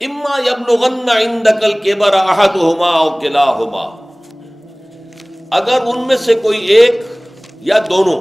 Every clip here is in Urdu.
اما یبلغن عندک الکبر احدهما او کلاهما اگر ان میں سے کوئی ایک یا دونوں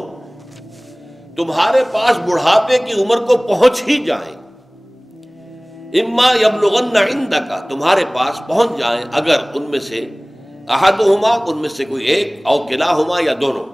تمہارے پاس بڑھاپے کی عمر کو پہنچ ہی جائیں اما یبلغن عندک تمہارے پاس پہنچ جائیں اگر ان میں سے احدهما ان میں سے کوئی ایک او کلاهما یا دونوں۔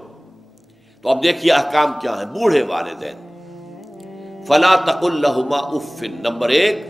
تو اب دیکھیے احکام کیا ہیں، بوڑھے والدین۔ فلا تق الحما اف نمبر ایک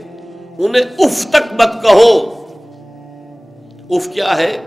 انہیں اف تک مت کہو۔ اف کیا ہے؟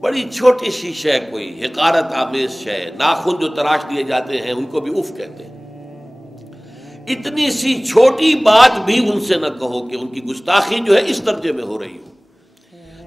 بڑی چھوٹی سی شے کوئی حکارت آمیز شے، ناخن جو تراش دیے جاتے ہیں، ان کو بھی اف کہتے ہیں۔ اتنی سی چھوٹی بات بھی ان سے نہ کہو کہ ان کی گستاخی جو ہے اس درجے میں ہو رہی ہو۔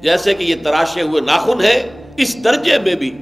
جیسے کہ یہ تراشے ہوئے ناخن ہے اس درجے میں بھی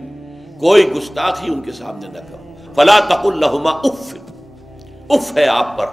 کوئی گستاخی ان کے سامنے نہ کرو۔ فلا تق الحما اف۔ اف ہے آپ پر۔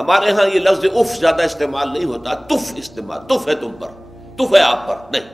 ہمارے ہاں یہ لفظ اف زیادہ استعمال نہیں ہوتا، تف استعمال، تف ہے تم پر، تف ہے آپ پر، نہیں،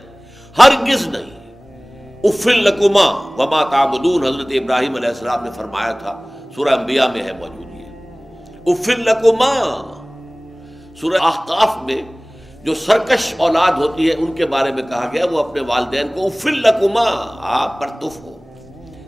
ہرگز نہیں۔ اف الکما وما تعبدون، حضرت ابراہیم علیہ السلام نے فرمایا تھا، سورہ انبیاء میں ہے موجود یہ۔ اف الکما سورہ احقاف میں جو سرکش اولاد ہوتی ہے، ان کے بارے میں کہا گیا، وہ اپنے والدین کو اف الکما آپ پر تف ہو۔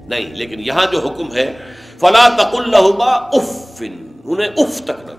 نہیں، لیکن یہاں جو حکم ہے، فلا تق الحما اف، انہیں اف تک نہ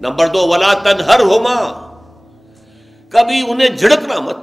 نمبر دو، ولا تنہر ہوما کبھی انہیں جھڑکنا مت۔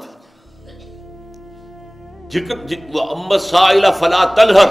فلا تنہر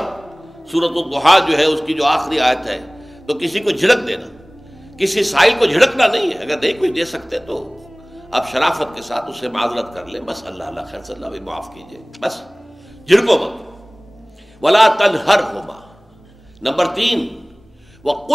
سورت الدحا جو ہے، اس کی جو آخری آیت ہے، تو کسی کو جھڑک دینا۔ کسی سائل کو جھڑکنا نہیں ہے۔ اگر نہیں کوئی دے سکتے تو آپ شرافت کے ساتھ اسے معذرت کر لیں۔ بس اللہ اللہ خیر صلی اللہ بھی معاف کیجیے۔ بس، جھڑکو مت۔ ولا تنہر ہوما نمبر تین وہ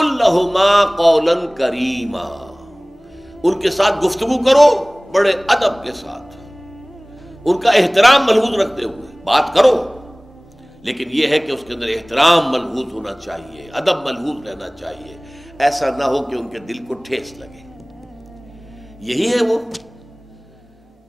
قول کریما ان کے ساتھ گفتگو کرو بڑے ادب کے ساتھ۔ ان کا احترام ملحوظ رکھتے ہوئے بات کرو۔ لیکن یہ ہے کہ اس کے اندر احترام ملحوظ ہونا چاہیے، ادب ملحوظ رہنا چاہیے۔ ایسا نہ ہو کہ ان کے دل کو ٹھیس لگے۔ یہی ہے وہ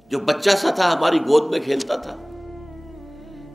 جو بچہ سا تھا، ہماری گود میں کھیلتا تھا۔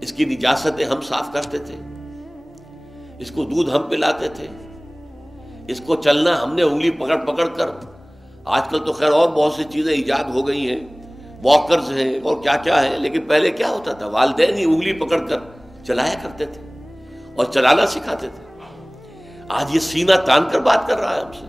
اس کی نجاستیں ہم صاف کرتے تھے۔ اس کو دودھ ہم پلاتے تھے۔ اس کو چلنا ہم نے انگلی پکڑ پکڑ کر، آج کل تو خیر اور بہت سی چیزیں ایجاد ہو گئی ہیں واکرز ہیں اور کیا کیا ہے لیکن پہلے کیا ہوتا تھا؟ والدین ہی انگلی پکڑ کر چلایا کرتے تھے اور چلانا سکھاتے تھے۔ آج یہ سینہ تان کر بات کر رہا ہے ہم سے۔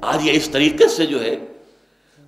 آج یہ اس طریقے سے جو ہے،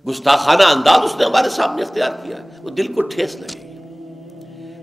گستاخانہ انداز اس نے ہمارے سامنے اختیار کیا ہے۔ وہ دل کو ٹھیس لگے گی۔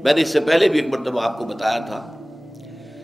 میں نے اس سے پہلے بھی ایک مرتبہ آپ کو بتایا تھا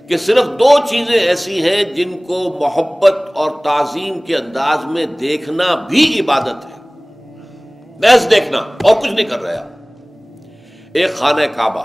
کہ صرف دو چیزیں ایسی ہیں جن کو محبت اور تعظیم کے انداز میں دیکھنا بھی عبادت ہے۔ محض دیکھنا اور کچھ نہیں کر رہا ایک خانہ کعبہ۔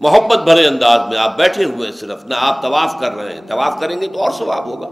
محبت بھرے انداز میں آپ بیٹھے ہوئے صرف، نہ آپ طواف کر رہے ہیں۔ طواف کریں گے تو اور ثواب ہوگا۔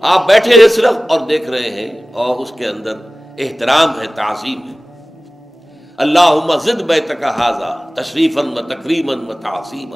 آپ بیٹھے ہیں صرف اور دیکھ رہے ہیں اور اس کے اندر احترام ہے، تعظیم ہے۔ اللہ زد بیت کا حاضہ تشریفن و تقریباً و تعظیم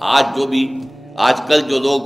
آج جو بھی، آج کل جو لوگ،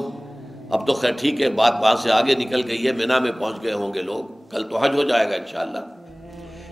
اب تو خیر ٹھیک ہے، بات وہاں سے آگے نکل گئی ہے، مینا میں پہنچ گئے ہوں گے لوگ، کل تو حج ہو جائے گا انشاءاللہ۔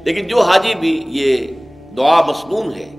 لیکن جو حاجی بھی یہ دعا مصنون ہے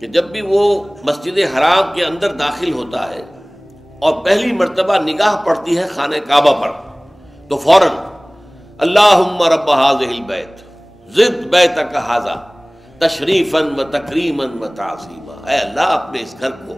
کہ جب بھی وہ مسجد حرام کے اندر داخل ہوتا ہے اور پہلی مرتبہ نگاہ پڑتی ہے خانہ کعبہ پر، تو فوراً اللہ رب بیت زد بیت کا حاضہ تشریفن و تقریمن و تعظیمہ اے اللہ، اپنے اس گھر کو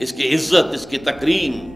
اس کی عزت، اس کی تقریم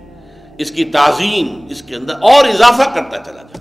اس کی تعظیم، اس کے اندر اور اضافہ کرتا چلا جائے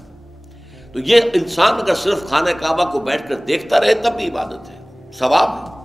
تو یہ انسان اگر صرف خانہ کعبہ کو بیٹھ کر دیکھتا رہے تب بھی عبادت ہے، ثواب ہے۔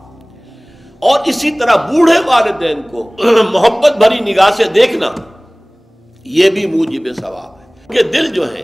اور اسی طرح بوڑھے والدین کو محبت بھری نگاہ سے دیکھنا، یہ بھی موجب ثواب ہے۔ کہ دل جو ہے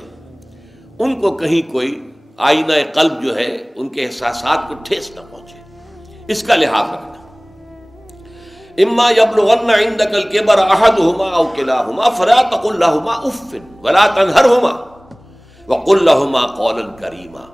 ان کو کہیں کوئی آئینہ قلب جو ہے، ان کے احساسات کو ٹھیس نہ پہنچے۔ اس کا لحاظ رکھنا۔ اما یبلغن عندك الكبر احدهما او كلاهما فلا تقل لهما اف ولا تنهرهما وقل لهما قولا كريما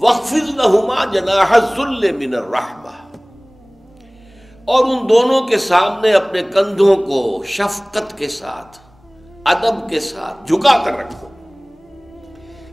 واخفض لهما جناح الذل من الرحمه اور ان دونوں کے سامنے اپنے کندھوں کو شفقت کے ساتھ، ادب کے ساتھ جھکا کر رکھو۔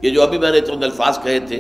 یہ جو ابھی میں نے چند الفاظ کہے تھے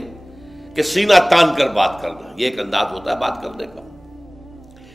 کہ سینہ تان کر بات کرنا، یہ ایک انداز ہوتا ہے بات کرنے کا۔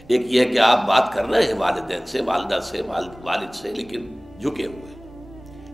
ایک یہ ہے کہ آپ بات کر رہے ہیں والدین سے، والدہ سے والد سے، لیکن جھکے ہوئے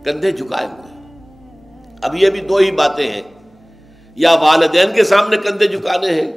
کندھے جھکائے ہوئے اب یہ بھی دو ہی باتیں ہیں۔ یا والدین کے سامنے کندھے جھکانے ہیں،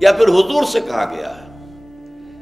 یا پھر حضور سے کہا گیا ہے۔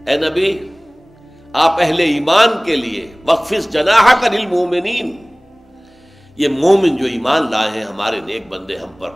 اے نبی، آپ اہل ایمان کے لیے وقفس جناح کا دل مومنین یہ مومن جو ایمان لائے ہیں، ہمارے نیک بندے ہم پر،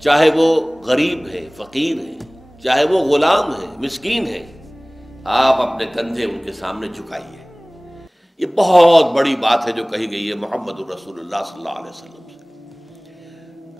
چاہے وہ غریب ہے فقیر ہے چاہے وہ غلام ہے، مسکین ہے، آپ اپنے کندھے ان کے سامنے جھکائیے۔ یہ بہت بڑی بات ہے جو کہی گئی ہے محمد الرسول اللہ صلی اللہ علیہ وسلم سے۔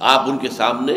آپ ان کے سامنے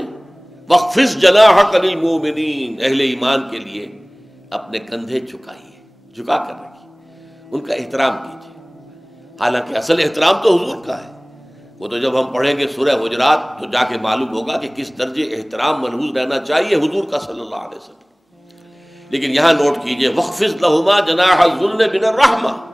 وقفس جناح کلیل اہل ایمان کے لیے اپنے کندھے جھکائیے، جھکا کر رکھیے، ان کا احترام کیجیے۔ حالانکہ اصل احترام تو حضور کا ہے۔ وہ تو جب ہم پڑھیں گے سورہ حجرات تو جا کے معلوم ہوگا کہ کس درجے احترام ملحوظ رہنا چاہیے حضور کا صلی اللہ علیہ وسلم۔ لیکن یہاں نوٹ کیجیے وقفز لہما جناح ذل بن الرحمہ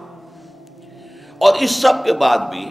اور اس سب کے بعد بھی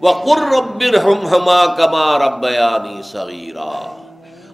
وَقُرْ رَبِّ رَحْمْهَمَا كَمَا رَبَّيَانِ صَغِيرًا۔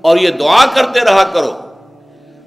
اور یہ دعا کرتے رہا کرو،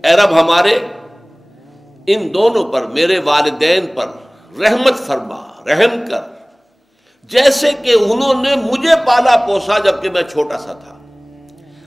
اے رب ہمارے، ان دونوں پر، میرے والدین پر رحمت فرما، رحم کر۔ جیسے کہ انہوں نے مجھے پالا پوسا جبکہ میں چھوٹا سا تھا۔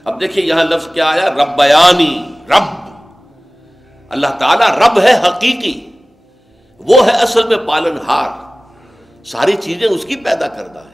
اب دیکھیے یہاں لفظ کیا آیا؟ ربیانی رب۔ اللہ تعالیٰ رب ہے حقیقی، وہ ہے اصل میں پالن ہار ساری چیزیں اس کی پیدا کردہ ہے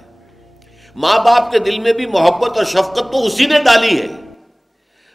ماں باپ کے دل میں بھی محبت اور شفقت تو اسی نے ڈالی ہے۔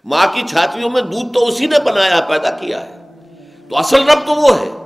ماں کی چھاتیوں میں دودھ تو اسی نے بنایا، پیدا کیا ہے۔ تو اصل رب تو وہ ہے۔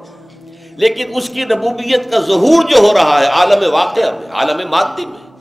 لیکن اس کی ربوبیت کا ظہور جو ہو رہا ہے عالم واقعہ میں، عالم مادی میں،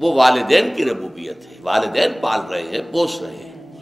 وہ والدین کی ربوبیت ہے۔ والدین پال رہے ہیں، پوس رہے ہیں۔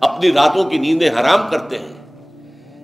اپنی راتوں کی نیندیں حرام کرتے ہیں۔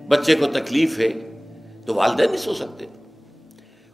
بچے کو تکلیف ہے، تو والدین نہیں سو سکتے۔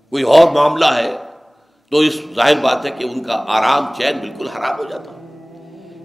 کوئی اور معاملہ ہے، تو اس ظاہر بات ہے کہ ان کا آرام، چین بالکل حرام ہو جاتا۔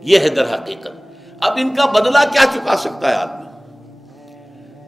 یہ ہے در حقیقت۔ اب ان کا بدلہ کیا چکا سکتا ہے آدمی؟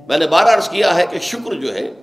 میں نے بارہ عرض کیا ہے کہ شکر جو ہے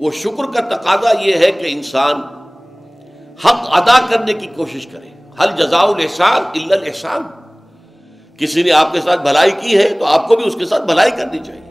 وہ شکر کا تقاضا یہ ہے کہ انسان حق ادا کرنے کی کوشش کرے۔ حل جزا الحسان الحسان کسی نے آپ کے ساتھ بھلائی کی ہے تو آپ کو بھی اس کے ساتھ بھلائی کرنی چاہیے۔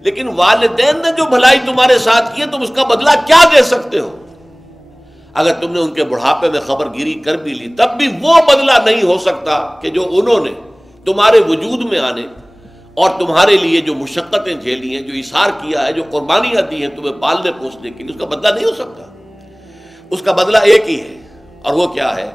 لیکن والدین نے جو بھلائی تمہارے ساتھ کی ہے، تم اس کا بدلہ کیا دے سکتے ہو؟ اگر تم نے ان کے بڑھاپے میں خبر گیری کر بھی لی، تب بھی وہ بدلہ نہیں ہو سکتا کہ جو انہوں نے تمہارے وجود میں آنے۔ اور تمہارے لیے جو مشقتیں جھیلی ہیں، جو اشار کیا ہے، جو قربانیاں دی ہیں تمہیں پالنے پوسنے کے لیے، اس کا بدلہ نہیں ہو سکتا۔ اس کا بدلہ ایک ہی ہے۔ اور وہ کیا ہے؟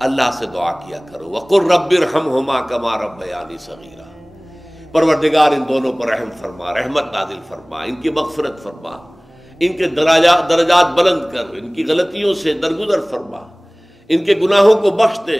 اللہ سے دعا کیا کرو۔ وقر رب رحم ہوما کما رب بیانی صغیرہ پروردگار ان دونوں پر رحم فرما، رحمت نازل فرما، ان کی مغفرت فرما، ان کے درجات درجات بلند کر، ان کی غلطیوں سے درگزر فرما، ان کے گناہوں کو بخش دے،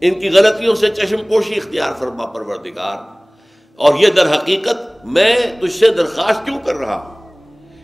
ان کی غلطیوں سے چشم پوشی اختیار فرما، پروردگار۔ اور یہ در حقیقت میں تجھ سے درخواست کیوں کر رہا ہوں؟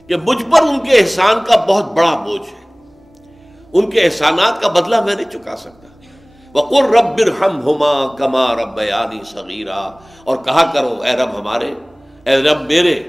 کہ مجھ پر ان کے احسان کا بہت بڑا بوجھ ہے۔ ان کے احسانات کا بدلہ میں نہیں چکا سکتا۔ وقر رب ہم ہوما کما رب یعنی صغیرہ اور کہا کرو، اے رب ہمارے، اے رب میرے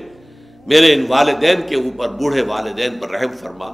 میرے ان والدین کے اوپر، بوڑھے والدین پر رحم فرما۔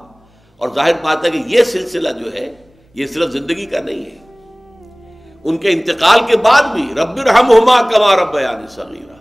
اور ظاہر بات ہے کہ یہ سلسلہ جو ہے، یہ صرف زندگی کا نہیں ہے۔ ان کے انتقال کے بعد بھی رب رحم ہوما کما رب یعنی صغیرہ۔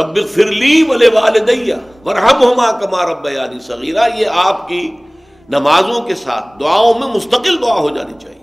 رب فرلی ولے والدیہ ورحم ہوما کما رب یعنی صغیرہ۔ یہ آپ کی نمازوں کے ساتھ دعاؤں میں مستقل دعا ہو جانی چاہیے۔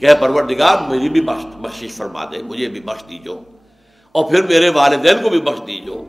کہ پروردگار مجھے بھی بخش فرما دے، مجھے بھی بخش دیجو۔ اور پھر میرے والدین کو بھی بخش دیجو۔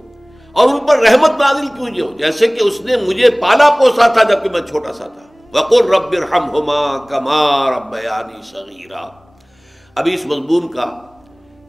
اور ان پر رحمت نازل کیجیے جیسے کہ اس نے مجھے پالا پوسا تھا جبکہ میں چھوٹا سا تھا۔ وقر رب ہوما کمار بیانی صغیرہ ابھی اس مضمون کا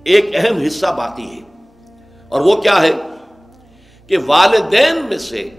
ایک اہم حصہ باقی ہے۔ اور وہ کیا ہے؟ کہ والدین میں سے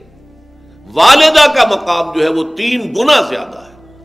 والدہ کا مقام جو ہے وہ تین گنا زیادہ ہے۔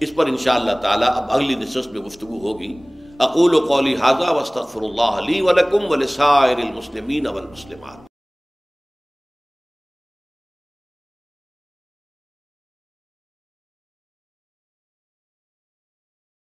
اس پر انشاءاللہ تعالی اب اگلی نشست میں گفتگو ہوگی۔ اقول و قولی حاضہ وسطر اللہ علی ولکم ولسائر المسلمین والمسلمات۔